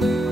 Bye.